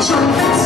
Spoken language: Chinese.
上